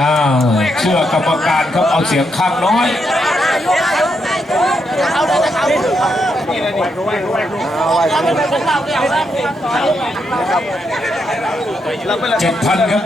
อ้าวเชื่อกรรมการครับเอาเสียงข้างน้อยเจ็ดพันครับ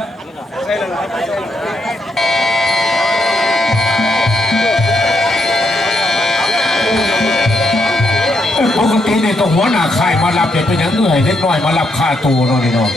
ปกติเนี่ยต้องหัวหน้าค่ายมารับเนี่ยเป็นอย่างเหนื่อยเล็กน้อยมารับค่าตัวเนาะนี่เนาะ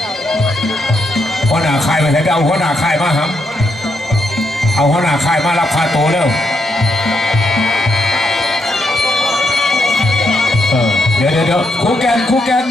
หัวหน้าค่ายไปไหนไปเอาหัวหน้าค่ายมาครับ เอาหัวหน้าค่ายมารับค่าตัวเร็วเออเดี๋ยวเดี๋ยวเดี๋ยวครูแกนครูแกน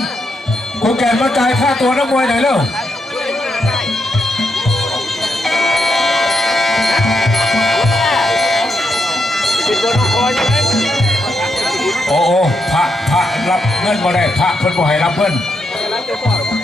ครูแกนมาจ่ายค่าตัวนักมวยหน่อยเร็วโอ้โอ้พระพระรับเงินมาได้พระเพิ่นบ่ให้รับเพิ่น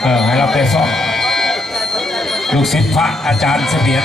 เออให้รับแต่ซ่อมลูกศิษย์พระอาจารย์เสมียน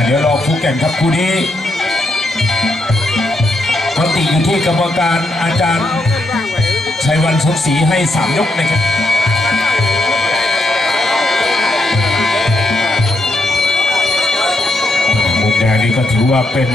เดี๋ยวรอคู่แข่งครับคู่นี้ปกติอยู่ที่กรรมการอาจารย์ชัยวันสมศรีให้สามยกนะครับมุมแดงนี้ก็ถือว่าเป็น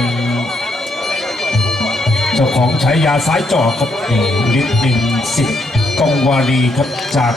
เจ้าของใช้ยาสายจ่อครับนี่ลิศนินสิทธิ์กองวารีครับจาก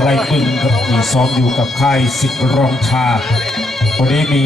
ไรปึงครับนี่ซ้อมอยู่กับค่ายสิทธิ์รองชา วันนี้มี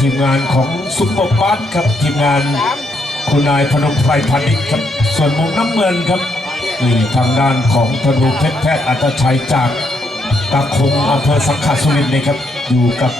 ทีมงานของซุปเปอร์บัสครับทีมงานคุณนายพนมไพรพันนิครับส่วนมุมน้ำเงินครับนี่ทางด้านของธนูเพชรแพทย์อัตชัยจากตาคงอำเภอสังขะสุรินทร์นะครับอยู่กับ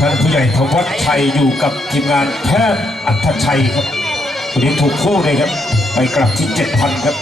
ท่านผู้ใหญ่ธวัชชัยอยู่กับทีมงานแพทย์อัตชัยครับวันนี้ถูกคู่เลยครับ ไปกลับที่ 7,000 ครับ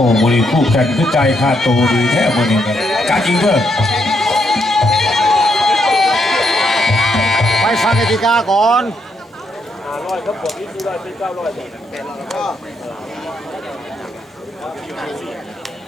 อ้บริคู่กันคือใจค่าตัวดีแท้บริเนี่ยการยิงเด้อไปฟังกติกาก่อน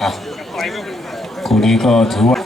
อะคู่นี้ก็ถือว่า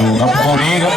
ดูครับคู่นี้ครับ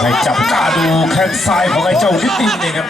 ให้จับตาดูแข้งซ้ายของไอ้เจ้าลิตตินเนี่ยครับ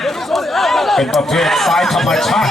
เป็นประเภทซ้ายธรรมชาติ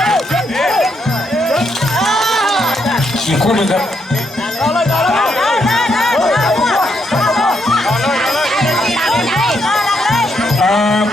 อีกคู่หนึ่งครับ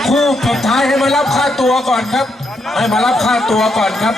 คู่สุดท้ายให้มารับค่าตัวก่อนครับ ให้มารับค่าตัวก่อนครับ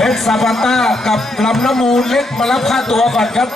เพชรซาบาต้ากับลำน้ำมูลเล็กมารับค่าตัวก่อนครับ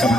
ครับ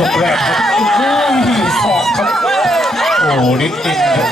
ยกแรกครับโอ้ยศอกครับโอ้นิดนิดครับ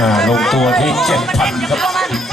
อ่าลงตัวที่เจ็ดพันครับ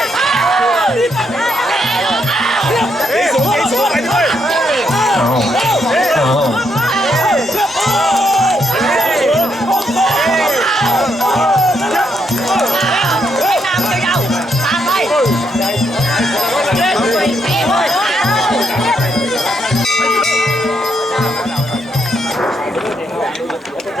อั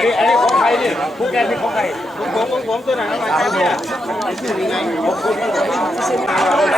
นนี้อันนี้ของใครนี่ผู้แกนี่ของใครผมของผมตัวไหนมาครับเนี่ย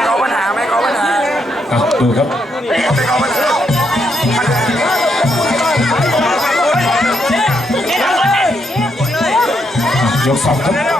เขาปัญหาไหมเขอปัญหาครับดูครับไปเขาปัญหายกสองครับ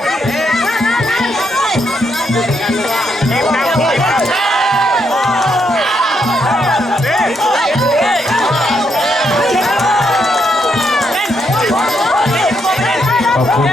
ขอบคุณ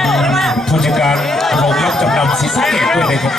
ผู้จัดการโรงรับจำนำศรีสะเกดด้วยนะครับ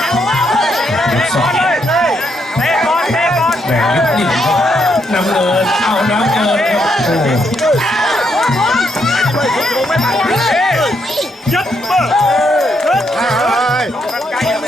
ยกสองเตะก่อนเตะก่อนแบ่งนิดนิดครับน้ำเงินเอาน้ำเงินครับโอ้ยัดเปิด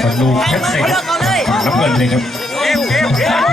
บรรลุเพชรเสกน้ำเงินเลยครับ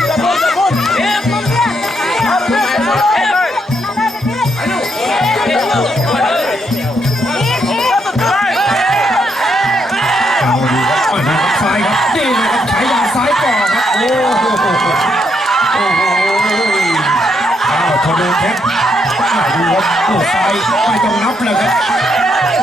พอดูเพชรมาดูครับโอ้ซ้ายไม่ต้องนับแล้วครับ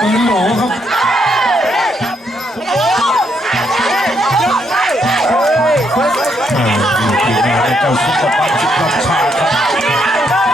ปืนโหลครับอ่าดูทีมงานเจ้าซุปเปอร์ปั๊มสิบรอบชาติครับ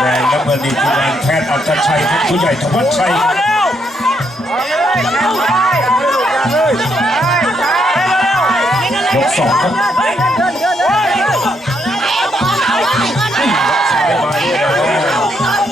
แรงน้ำเงินนี่ทีมงานแพทย์อัจฉชัยครับผู้ใหญ่ธวัชชัยยกสองครับ ซ้ายมาเนี่ยนะ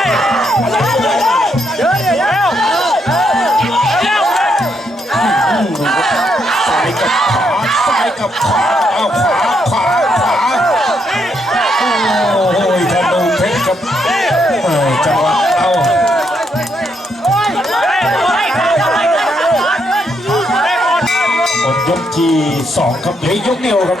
ที่สองครับเหลือยกเดียวครับ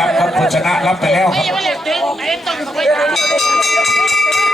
รับครับผู้ชนะรับไปแล้วครับ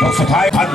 ยกสุดท้ายพัน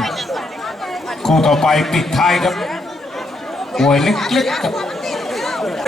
คู่ต่อไปปิดท้ายครับมวยเล็กๆครับ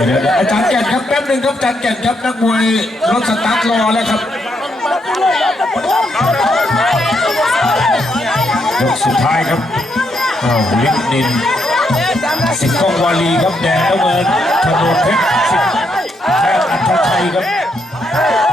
เดี๋ยวอาจารย์แก่นครับแป๊บหนึ่งครับอาจารย์แก่นครับนักมวยรถสตาร์ทรอแล้วครับยกสุดท้ายครับอ้าวลิฟนิน สิทธิ์กองวาลีครับแดงน้ำเงินธนูเพชรสิทธิ์แพทย์อัธชัยครับ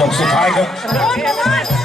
ยกสุดท้ายครับยกสุดท้ายครับ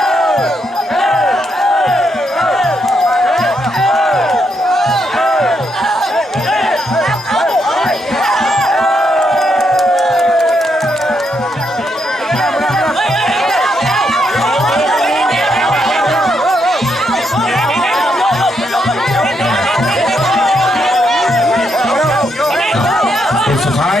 ท้าย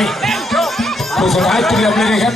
คู่สุดท้ายเตรียมเลยนะครับ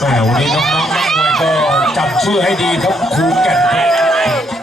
แหมวันนี้น้องๆนักมวยก็จำชื่อให้ดีครับครูแก่นครับ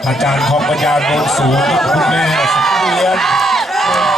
อาจารย์ทองปัญญาโนนสูงคุณแม่สังเวียน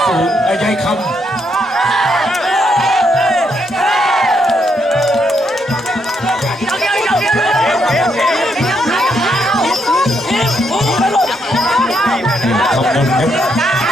สูงไอายายคำ ขอบคุณครับ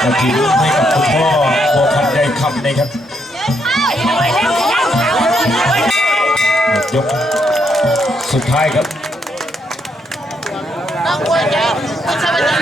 กระถิ่นให้กับคุณพ่อบัวพันธ์ใจคำนะครับยกสุดท้ายครับนักมวยเก่งไม่ใช่ไม่ใช่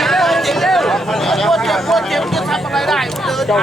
เก่งแล้วโคตรเจ็บโคตรเจ็บจะทำอะไรได้เดินทั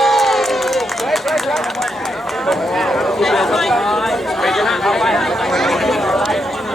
น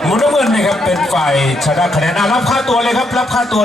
หมุนน้ำเงินนะครับเป็นฝ่ายชนะคะแนนอะรับค่าตัวเลยครับ รับค่าตัว